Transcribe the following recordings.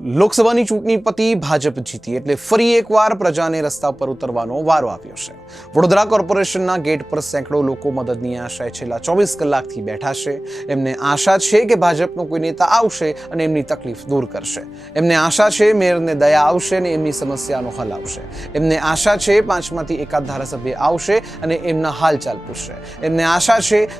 લોકસભાની ચૂંટણી પતી ભાજપ જીતી એટલે ફરી એકવાર પ્રજાને રસ્તા પર ઉતરવાનો વારો આવ્યો છે. વડોદરા કોર્પોરેશનના ગેટ પર સેંકડો લોકો મદદની આશાએ છેલ્લા ચોવીસ કલાકથી બેઠા છે. એમને આશા છે કે ભાજપનો કોઈ નેતા આવશે અને એમની તકલીફ દૂર કરશે. એમને આશા છે મેયરને દયા આવશે અને એમની સમસ્યાનો હલ આવશે. એમને આશા છે પાંચમાંથી એકાદ ધારાસભ્ય આવશે અને એમના હાલચાલ પૂછશે. એમને આશા છે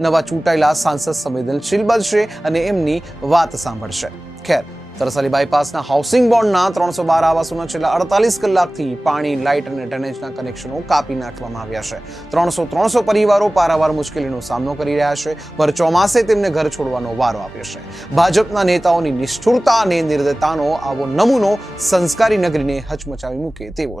નવા ચૂંટાયેલા સાંસદ સંવેદનશીલ બનશે અને એમની વાત સાંભળશે. ખેર તરસાલી બાયપાસના હાઉસિંગ બોર્ડના ત્રણસો બાર આવાસોના છેલ્લા અડતાલીસ કલાકથી પાણી, લાઇટ અને ડ્રેનેજના કનેક્શનો કાપી નાખવામાં આવ્યા છે. ત્રણસો ત્રણસો પરિવારો પારાવાર મુશ્કેલીનો સામનો કરી રહ્યા છે. ભર ચોમાસે તેમને ઘર છોડવાનો વારો આવ્યો છે. ભાજપના નેતાઓની નિષ્ઠુરતા અને નિર્દયતાનો આવો નમૂનો સંસ્કારી નગરીને હચમચાવી મૂકે તેવો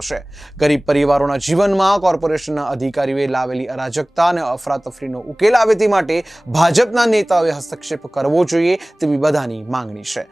છે. ગરીબ પરિવારોના જીવનમાં કોર્પોરેશનના અધિકારીઓએ લાવેલી અરાજકતા અને અફરાતફરીનો ઉકેલ આવે તે માટે ભાજપના નેતાઓએ હસ્તક્ષેપ કરવો જોઈએ તેવી બધાની માંગણી છે.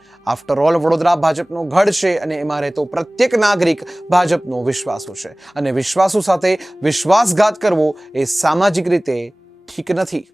આફ્ટર ઓલ વડોદરા ભાજપનો ગઢ છે અને એમાં રહેતો પ્રત્યેક નાગરિક ભાજપનો વિશ્વાસુ છે. અને વિશ્વાસુ સાથે વિશ્વાસઘાત કરવો એ સામાજિક રીતે ઠીક નથી.